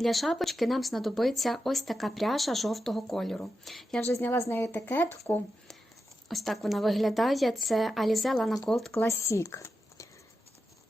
Для шапочки нам знадобиться ось така пряжа жовтого кольору. Я вже зняла з неї етикетку. Ось так вона виглядає. Це Alize Lana Gold Classic.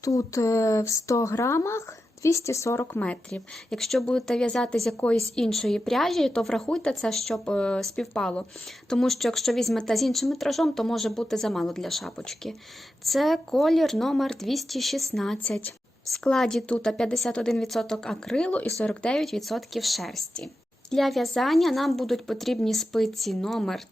Тут е, в 100 грамах 240 метрів. Якщо будете в'язати з якоїсь іншої пряжі, то врахуйте це, щоб е, співпало. Тому що якщо візьмете з іншим метражом, то може бути замало для шапочки. Це колір номер 216. В складі тут 51% акрилу і 49% шерсті. Для в'язання нам будуть потрібні спиці номер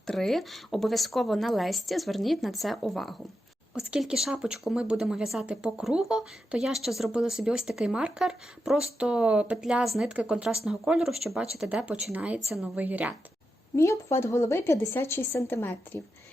3 обов'язково на лесті, зверніть на це увагу. Оскільки шапочку ми будемо в'язати по кругу, то я ще зробила собі ось такий маркер, просто петля з нитки контрастного кольору, щоб бачити, де починається новий ряд. Мій обхват голови 56 см.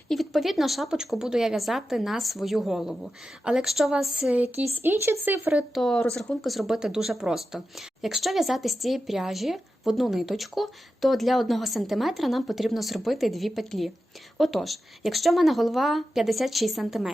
І, відповідно, шапочку буду я в'язати на свою голову. Але якщо у вас якісь інші цифри, то розрахунки зробити дуже просто. Якщо в'язати з цієї пряжі в одну ниточку, то для 1 см нам потрібно зробити дві петлі. Отож, якщо в мене голова 56 см,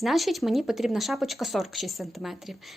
значить мені потрібна шапочка 46 см.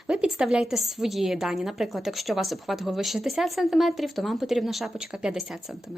Ви підставляєте свої дані. Наприклад, якщо у вас обхват голови 60 см, то вам потрібна шапочка 50 см.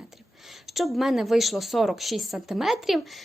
Щоб в мене вийшло 46 см,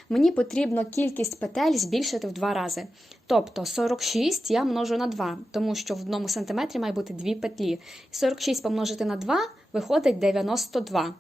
мені потрібно кількість петель збільшити в два рази. Тобто 46 я множу на 2, тому що в одному сантиметрі має бути 2 петлі. 46 помножити на 2 виходить 92.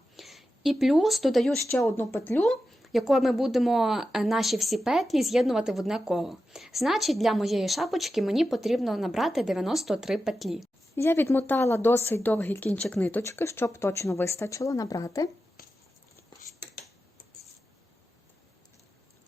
І плюс додаю ще одну петлю, якою ми будемо наші всі петлі з'єднувати в одне коло. Значить, для моєї шапочки мені потрібно набрати 93 петлі. Я відмотала досить довгий кінчик ниточки, щоб точно вистачило набрати.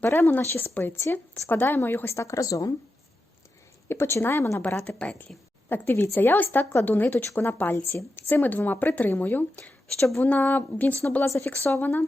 Беремо наші спиці, складаємо їх ось так разом і починаємо набирати петлі. Так, дивіться, я ось так кладу ниточку на пальці. Цими двома притримую, щоб вона міцно була зафіксована.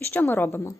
І що ми робимо?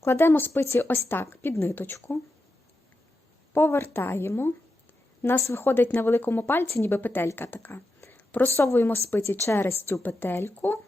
Кладемо спиці ось так під ниточку, повертаємо. У нас виходить на великому пальці, ніби петелька така. Просовуємо спиці через цю петельку.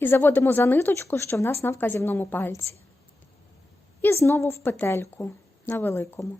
І заводимо за ниточку, що в нас на вказівному пальці. І знову в петельку на великому.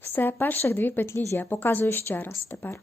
Все, перших дві петлі є. Показую ще раз тепер.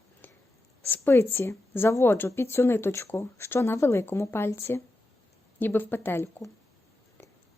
Спиці заводжу під цю ниточку, що на великому пальці, ніби в петельку.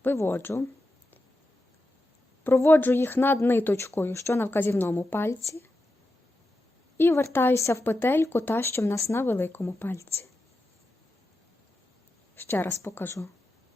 Виводжу. Проводжу їх над ниточкою, що на вказівному пальці. І вертаюся в петельку, та, що в нас на великому пальці. Ще раз покажу.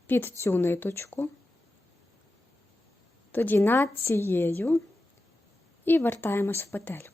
Під цю ниточку, тоді над цією і вертаємось в петельку.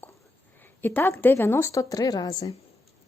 І так 93 рази.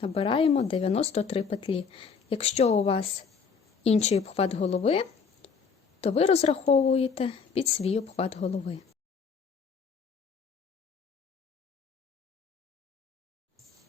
Набираємо 93 петлі. Якщо у вас інший обхват голови, то ви розраховуєте під свій обхват голови.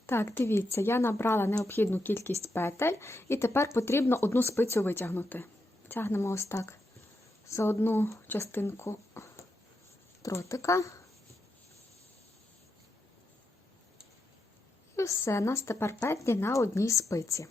Так, дивіться, я набрала необхідну кількість петель, і тепер потрібно одну спицю витягнути. Тягнемо ось так за одну частинку дротика. І все, у нас тепер петлі на одній спиці.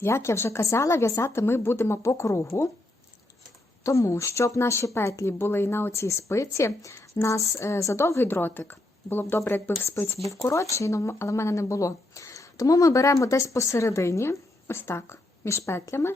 Як я вже казала, в'язати ми будемо по кругу, тому, щоб наші петлі були і на оцій спиці, в нас задовгий дротик. Було б добре, якби в спиць був коротший, але в мене не було. Тому ми беремо десь посередині, ось так, між петлями,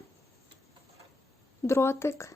дротик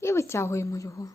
і витягуємо його.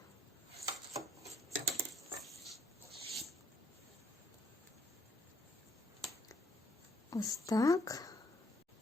Ось так.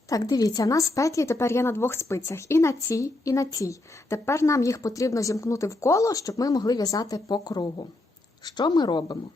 Так, дивіться, нас петлі тепер є на двох спицях. І на цій, і на цій. Тепер нам їх потрібно зімкнути в коло, щоб ми могли в'язати по кругу. Що ми робимо?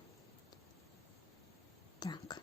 Так.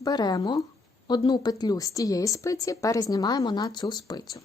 Беремо одну петлю з тієї спиці, перезнімаємо на цю спицю.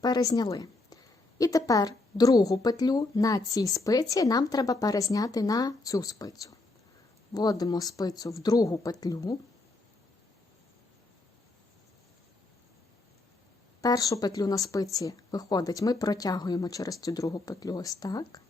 Перезняли. І тепер другу петлю на цій спиці нам треба перезняти на цю спицю. Вводимо спицю в другу петлю. Першу петлю на спиці виходить, ми протягуємо через цю другу петлю ось так.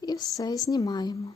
І все знімаємо.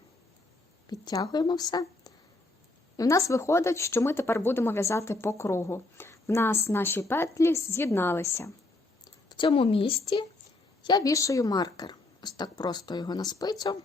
Підтягуємо все. І в нас виходить, що ми тепер будемо в'язати по кругу. В нас наші петлі з'єдналися. В цьому місці я вішаю маркер. Ось так просто його на спицю.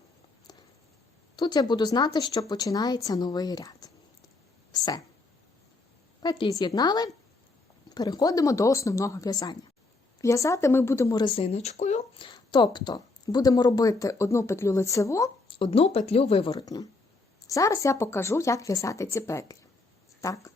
Тут я буду знати, що починається новий ряд. Все. Петлі з'єднали, переходимо до основного в'язання. В'язати ми будемо резиночкою, тобто будемо робити одну петлю лицеву, одну петлю виворотню. Зараз я покажу, як в'язати ці петлі. Так.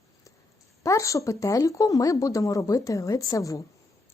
Першу петельку ми будемо робити лицеву.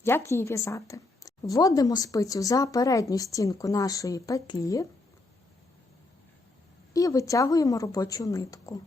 Як її в'язати? Вводимо спицю за передню стінку нашої петлі і витягуємо робочу нитку.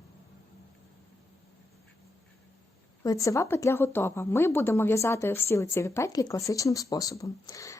Лицева петля готова. Ми будемо в'язати всі лицеві петлі класичним способом.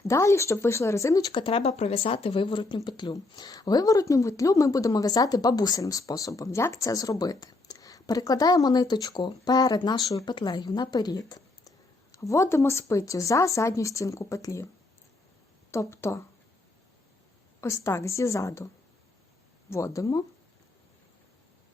Далі, щоб вийшла резиночка, треба пров'язати виворотню петлю. Виворотню петлю ми будемо в'язати бабусиним способом. Як це зробити? Перекладаємо ниточку перед нашою петлею наперед. Вводимо спицю за задню стінку петлі. Тобто, ось так зізаду вводимо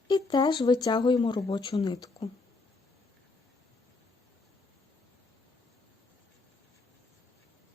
і теж витягуємо робочу нитку.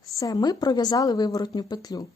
Все, ми пров'язали виворотню петлю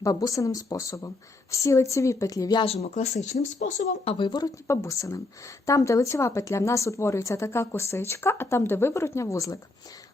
бабусиним способом. Всі лицеві петлі в'яжемо класичним способом, а виворотні бабусиним. Там, де лицева петля, в нас утворюється така косичка, а там, де виворотня вузлик.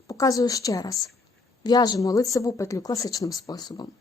Показую ще раз. В'яжемо лицеву петлю класичним способом.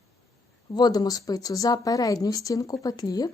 Вводимо спицю за передню стінку петлі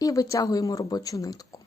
і витягуємо робочу нитку.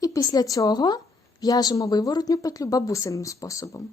І після цього в'яжемо виворотню петлю бабусиним способом.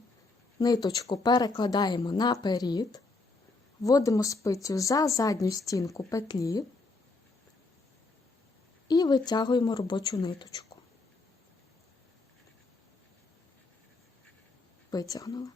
Ниточку перекладаємо наперед, вводимо спицю за задню стінку петлі і витягуємо робочу ниточку. Витягнула.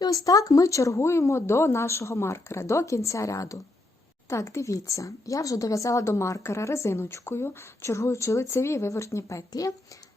І ось так ми чергуємо до нашого маркера, до кінця ряду. Так, дивіться, я вже дов'язала до маркера резиночкою, чергуючи лицеві і вивертні петлі.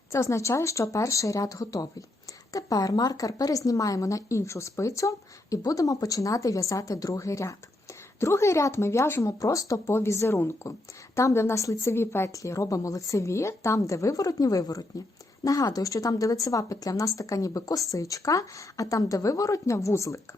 Це означає, що перший ряд готовий. Тепер маркер перезнімаємо на іншу спицю і будемо починати в'язати другий ряд. Другий ряд ми в'яжемо просто по візерунку. Там, де в нас лицеві петлі, робимо лицеві, там, де виворотні, виворотні. Нагадую, що там, де лицева петля, в нас така ніби косичка, а там, де виворотня, вузлик.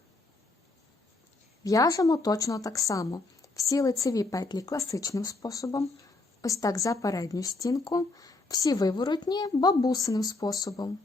В'яжемо точно так само. Всі лицеві петлі класичним способом, ось так за передню стінку, всі виворотні бабусиним способом.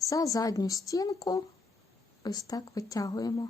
За задню стінку ось так витягуємо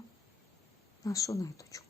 нашу ниточку.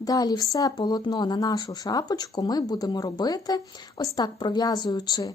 Далі все полотно на нашу шапочку ми будемо робити, ось так пров'язуючи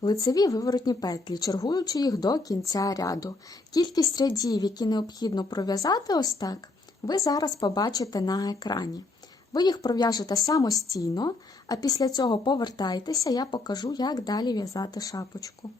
лицеві виворотні петлі, чергуючи їх до кінця ряду. Кількість рядів, які необхідно пров'язати ось так, ви зараз побачите на екрані. Ви їх пров'яжете самостійно, а після цього повертайтеся, я покажу, як далі в'язати шапочку.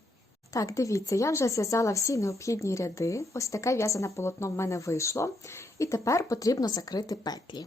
Так, дивіться, я вже зв'язала всі необхідні ряди. Ось таке в'язане полотно в мене вийшло. І тепер потрібно закрити петлі.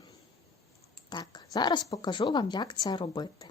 Так, зараз покажу вам, як це робити.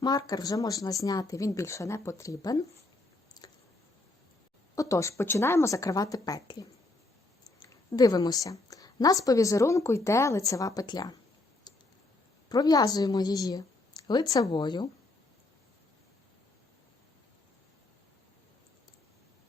Маркер вже можна зняти, він більше не потрібен. Отож, починаємо закривати петлі. Дивимося. У нас по візерунку йде лицева петля. Пров'язуємо її лицевою.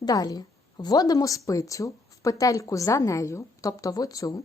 Далі вводимо спицю в петельку за нею, тобто в оцю.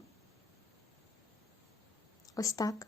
Ось так.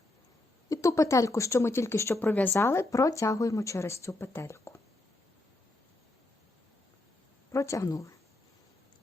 І ту петельку, що ми тільки що пров'язали, протягуємо через цю петельку. Протягнули.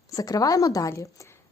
Закриваємо далі.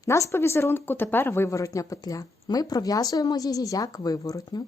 Нас по візерунку тепер виворотня петля. Ми пров'язуємо її як виворотню.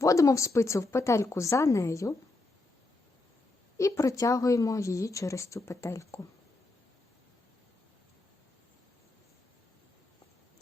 Вводимо в спицю в петельку за нею і протягуємо її через цю петельку.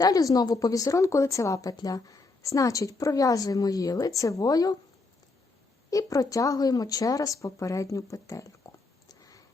Далі знову по візерунку лицева петля. Значить, пров'язуємо її лицевою і протягуємо через попередню петельку.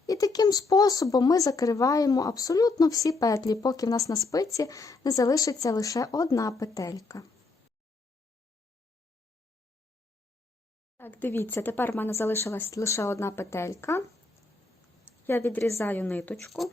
І таким способом ми закриваємо абсолютно всі петлі, поки в нас на спиці не залишиться лише одна петелька. Так, дивіться, тепер в мене залишилась лише одна петелька. Я відрізаю ниточку.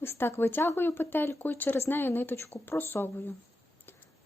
Ось так витягую петельку і через неї ниточку просовую.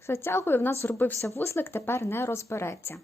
Затягую, в нас зробився вузлик, тепер не розбереться.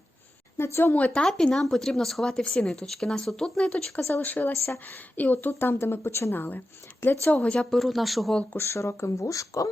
На цьому етапі нам потрібно сховати всі ниточки. У нас отут ниточка залишилася, і отут там, де ми починали. Для цього я беру нашу голку з широким вушком,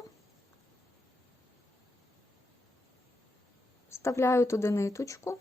вставляю туди ниточку.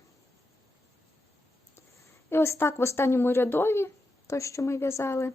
І ось так в останньому рядові, то, що ми в'язали,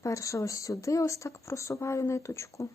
перше ось сюди, ось так просуваю ниточку,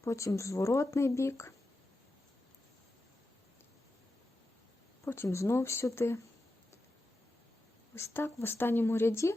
потім в зворотний бік. потім знов сюди. Ось так в останньому ряді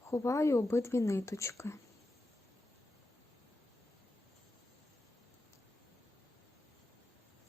ховаю обидві ниточки.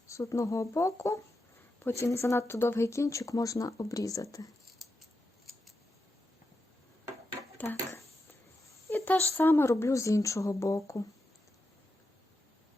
З одного боку, потім занадто довгий кінчик можна обрізати. Так. І те ж саме роблю з іншого боку.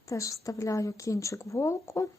Теж вставляю кінчик в голку.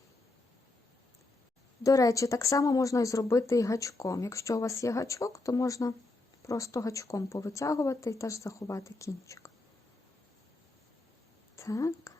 До речі, так само можна і зробити і гачком. Якщо у вас є гачок, то можна просто гачком повитягувати і теж заховати кінчик. Так.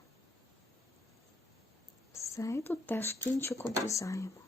Все, і тут теж кінчик обрізаємо.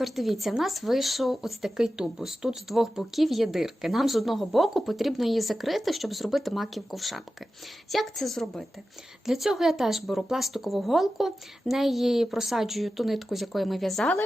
Тепер дивіться, в нас вийшов ось такий тубус. Тут з двох боків є дирки. Нам з одного боку потрібно її закрити, щоб зробити маківку в шапки. Як це зробити? Для цього я теж беру пластикову голку, в неї просаджую ту нитку, з якої ми в'язали.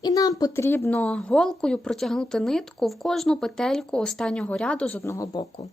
І нам потрібно голкою протягнути нитку в кожну петельку останнього ряду з одного боку.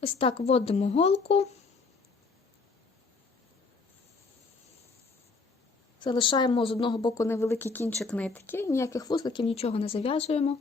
Ось так вводимо голку. Залишаємо з одного боку невеликий кінчик нитки, ніяких вузликів, нічого не зав'язуємо.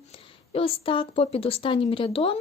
І ось так попід останнім рядом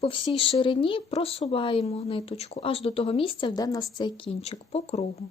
по всій ширині просуваємо ниточку аж до того місця, де в нас цей кінчик по кругу.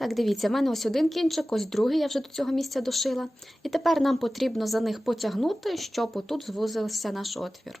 Так, дивіться, в мене ось один кінчик, ось другий я вже до цього місця дошила. І тепер нам потрібно за них потягнути, щоб отут звузився наш отвір.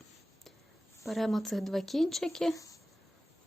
Беремо цих два кінчики,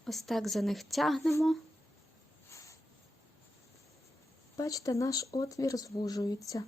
ось так за них тягнемо. Бачите, наш отвір звужується.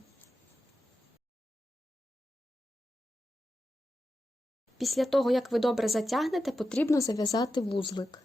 Після того, як ви добре затягнете, потрібно зав'язати вузлик.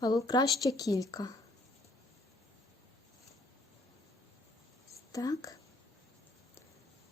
Але краще кілька. Так.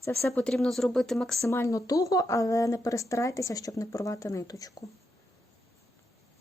Це все потрібно зробити максимально туго, але не перестарайтеся, щоб не порвати ниточку.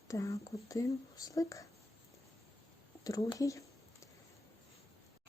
Так, один вузлик, другий.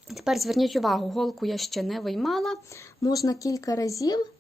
Тепер зверніть увагу, голку я ще не виймала. Можна кілька разів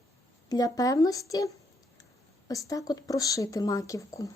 для певності ось так от прошити маківку.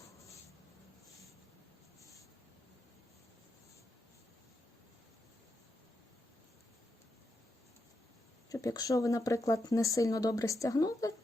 Якщо ви, наприклад, не сильно добре стягнули,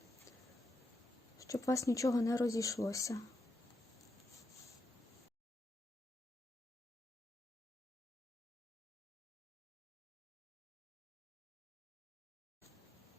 щоб у вас нічого не розійшлося.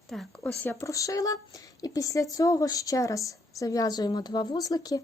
Так, ось я прошила, і після цього ще раз зав'язуємо два вузлики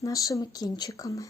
нашими кінчиками.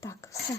Так, все.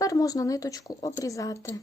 Тепер можна ниточку обрізати.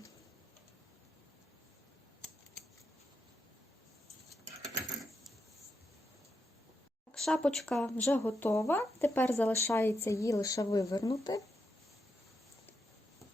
Шапочка вже готова, тепер залишається її лише вивернути.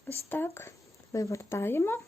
Ось так, вивертаємо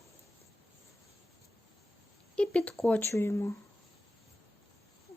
і підкочуємо.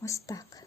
Ось так.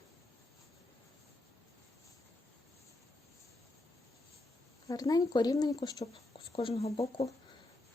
Гарненько, рівненько, щоб з кожного боку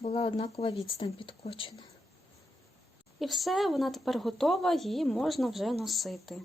була однакова відстань підкочена. І все, вона тепер готова, її можна вже носити.